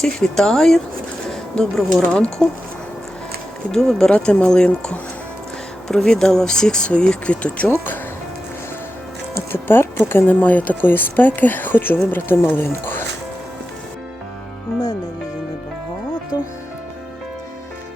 Всіх вітаю. Доброго ранку. Йду вибирати малинку. Провідала всіх своїх квіточок. А тепер, поки немає такої спеки, хочу вибрати малинку. У мене її небагато.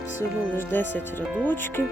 Всього лише 10 рядочків.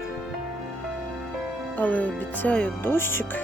Але обіцяю дощик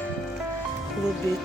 в обід.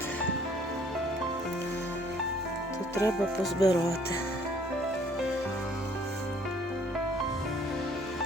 То треба позбирати.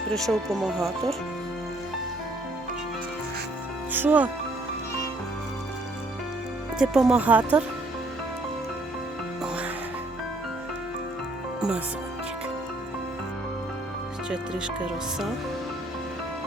Прийшов помагатор. Що? Ти помагатор? Мазончик. Ще трішки роса,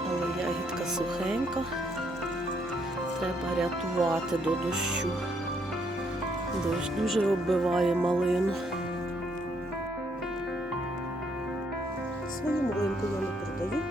але ягідка сухенька. Треба рятувати до дощу. Дощ дуже вбиває малину. Свою малинку я не продаю,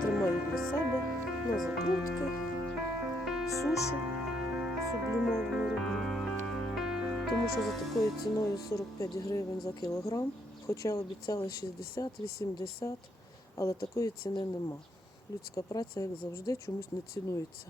тримаю для себе на закрутки, сушу сублімовану роблю. Тому що за такою ціною 45 гривень за кілограм, хоча обіцяли 60-80, але такої ціни нема. Людська праця, як завжди, чомусь не цінується.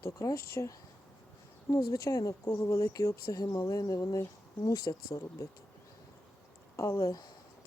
То краще, ну, звичайно, в кого великі обсяги малини, вони мусять це робити. Але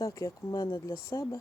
так як в мене для себе,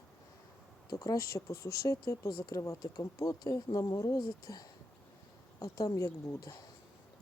то краще посушити, позакривати компоти, наморозити, а там як буде.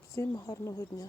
Всім гарного дня!